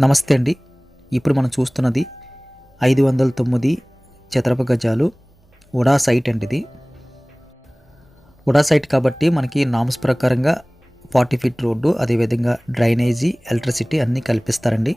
నమస్తే అండి. ఇప్పుడు మనం చూస్తున్నది ఐదు వందల తొమ్మిది చదరపు గజాలు ఉడా సైట్ అండి ఇది ఉడా సైట్ కాబట్టి మనకి నామ్స్ ప్రకారంగా ఫార్టీ ఫీట్ రోడ్డు అదేవిధంగా డ్రైనేజీ ఎలక్ట్రిసిటీ అన్నీ కల్పిస్తారండి.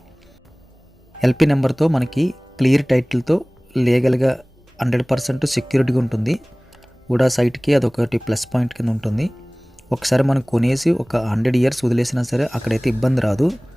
ఎల్పి నెంబర్తో మనకి క్లియర్ టైటిల్తో లీగల్గా హండ్రెడ్ పర్సెంట్ సెక్యూరిటీగా ఉంటుంది. ఉడా సైట్కి అదొకటి ప్లస్ పాయింట్ కింద ఉంటుంది. ఒకసారి మనం కొనేసి ఒక హండ్రెడ్ ఇయర్స్ వదిలేసినా సరే అక్కడైతే ఇబ్బంది రాదు.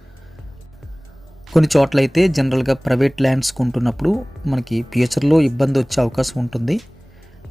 కొన్ని చోట్ల అయితే జనరల్గా ప్రైవేట్ ల్యాండ్స్ కొంటున్నప్పుడు మనకి ఫ్యూచర్లో ఇబ్బంది వచ్చే అవకాశం ఉంటుంది.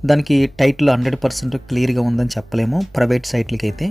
దానికి టైటిల్ హండ్రెడ్ పర్సెంట్ క్లియర్గా ఉందని చెప్పలేము ప్రైవేట్ సైట్లకి అయితే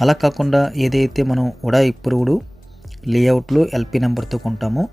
అలా కాకుండా ఏదైతే మనం ఉడా ఇప్పుడు లేఅవుట్లో ఎల్పి నెంబర్తో కొంటామో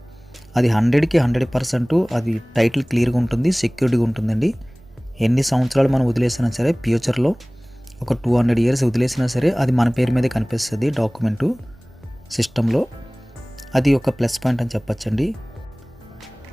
అది హండ్రెడ్కి హండ్రెడ్ పర్సెంట్ అది టైటిల్ క్లియర్గా ఉంటుంది సెక్యూరిటీగా ఉంటుందండి. ఎన్ని సంవత్సరాలు మనం వదిలేసినా సరే ఫ్యూచర్లో ఒక టూ హండ్రెడ్ ఇయర్స్ వదిలేసినా సరే అది మన పేరు మీదే కనిపిస్తుంది డాక్యుమెంటు సిస్టంలో. అది ఒక ప్లస్ పాయింట్ అని చెప్పచ్చండి.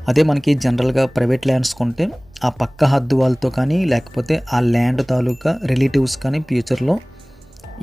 అదే మనకి జనరల్గా ప్రైవేట్ ల్యాండ్స్ కొంటే ఆ పక్క హద్దు వాళ్ళతో కానీ లేకపోతే ఆ ల్యాండ్ తాలూకా రిలేటివ్స్ కానీ ఫ్యూచర్లో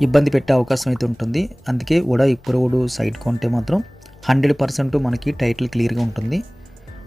ఇబ్బంది పెట్టే అవకాశం అయితే ఉంటుంది. అందుకే ఉడా ఇప్పుడు సైట్ కొంటే మాత్రం హండ్రెడ్ పర్సెంట్ మనకి టైటిల్ క్లియర్గా ఉంటుంది.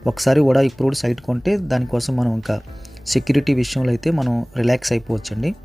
ఒకసారి ఉడా ఇప్పుడు సైట్ కొంటే దానికోసం మనం ఇంకా సెక్యూరిటీ విషయంలో అయితే మనం రిలాక్స్ అయిపోవచ్చండి.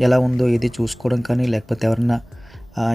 ఎలా ఉందో ఏది చూసుకోవడం కానీ లేకపోతే ఎవరన్నా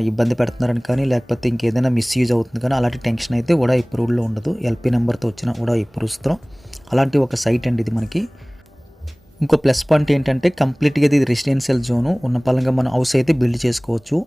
ఇబ్బంది పెడుతున్నారని కానీ లేకపోతే ఇంకేదైనా మిస్యూజ్ అవుతుంది కానీ అలాంటి టెన్షన్ అయితే ఉడా ఇప్రూవ్లో ఉండదు. ఎల్పి నెంబర్తో వచ్చిన ఉడా ఇప్రూవ్స్తో అలాంటి ఒక సైట్ అండి ఇది మనకి. ఇంకో ప్లస్ పాయింట్ ఏంటంటే కంప్లీట్గా ఇది రెసిడెన్షియల్ జోను ఉన్న పరంగా మనం హౌస్ అయితే బిల్డ్ చేసుకోవచ్చు.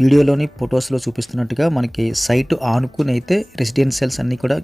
వీడియోలోని ఫొటోస్లో చూపిస్తున్నట్టుగా మనకి సైట్ ఆనుకుని అయితే రెసిడెన్షియల్స్ అన్నీ కూడా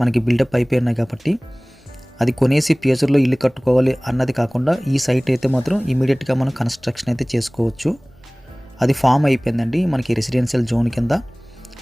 మనకి బిల్డప్ అయిపోయి ఉన్నాయి కాబట్టి అది కొనేసి ఫ్యూచర్లో ఇల్లు కట్టుకోవాలి అన్నది కాకుండా ఈ సైట్ అయితే మాత్రం ఇమీడియట్గా మనం కన్స్ట్రక్షన్ అయితే చేసుకోవచ్చు. అది ఫామ్ అయిపోయిందండి. మనకి రెసిడెన్షియల్ జోన్ కింద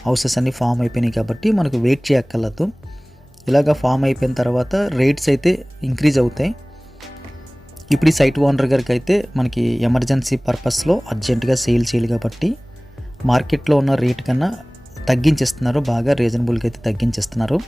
హౌసెస్ అన్నీ ఫామ్ అయిపోయినాయి కాబట్టి మనకు వెయిట్ చేయక్కర్లేదు. ఇలాగ ఫామ్ అయిపోయిన తర్వాత రేట్స్ అయితే ఇంక్రీజ్ అవుతాయి. ఇప్పుడు ఈ సైట్ ఓనర్ గారికి అయితే మనకి ఎమర్జెన్సీ పర్పస్లో అర్జెంటుగా సేల్ చేయాలి కాబట్టి మార్కెట్లో ఉన్న రేట్ కన్నా తగ్గించేస్తున్నారు. బాగా రీజనబుల్గా అయితే తగ్గించేస్తున్నారు.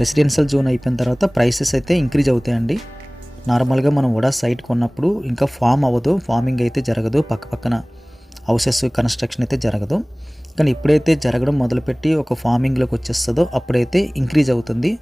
రెసిడెన్షియల్ జోన్ అయిపోయిన తర్వాత ప్రైసెస్ అయితే ఇంక్రీజ్ అవుతాయండి. నార్మల్గా మనం కూడా సైట్ కొన్నప్పుడు ఇంకా ఫామ్ అవ్వదు ఫార్మింగ్ అయితే జరగదు పక్క పక్కన హౌసెస్ కన్స్ట్రక్షన్ అయితే జరగదు. కానీ ఎప్పుడైతే జరగడం మొదలుపెట్టి ఒక ఫార్మింగ్లోకి వచ్చేస్తుందో అప్పుడైతే ఇంక్రీజ్ అవుతుంది.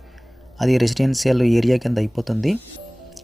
అది రెసిడెన్షియల్ ఏరియా కింద అయిపోతుంది.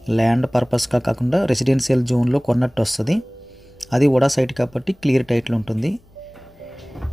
ల్యాండ్ పర్పస్గా కాకుండా రెసిడెన్షియల్ జోన్లో కొన్నట్టు వస్తుంది. అది కూడా సైట్ కాబట్టి క్లియర్ టైటిల్ ఉంటుంది.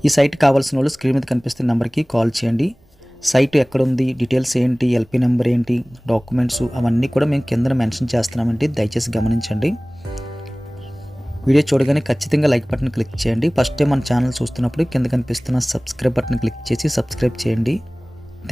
ఈ సైట్ కావాల్సిన వాళ్ళు స్క్రీన్ మీద కనిపిస్తున్న నెంబర్కి కాల్ చేయండి. సైట్ ఎక్కడుంది డీటెయిల్స్ ఏంటి ఎల్పి నెంబర్ ఏంటి డాక్యుమెంట్స్ అవన్నీ కూడా మేము కింద మెన్షన్ చేస్తున్నామండి. దయచేసి గమనించండి. వీడియో చూడగానే ఖచ్చితంగా లైక్ బటన్ క్లిక్ చేయండి. ఫస్ట్ టైం మన ఛానల్ చూస్తున్నప్పుడు కింద కనిపిస్తున్న సబ్స్క్రైబ్ బటన్ క్లిక్ చేసి సబ్స్క్రైబ్ చేయండి.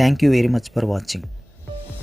Thank you very much for watching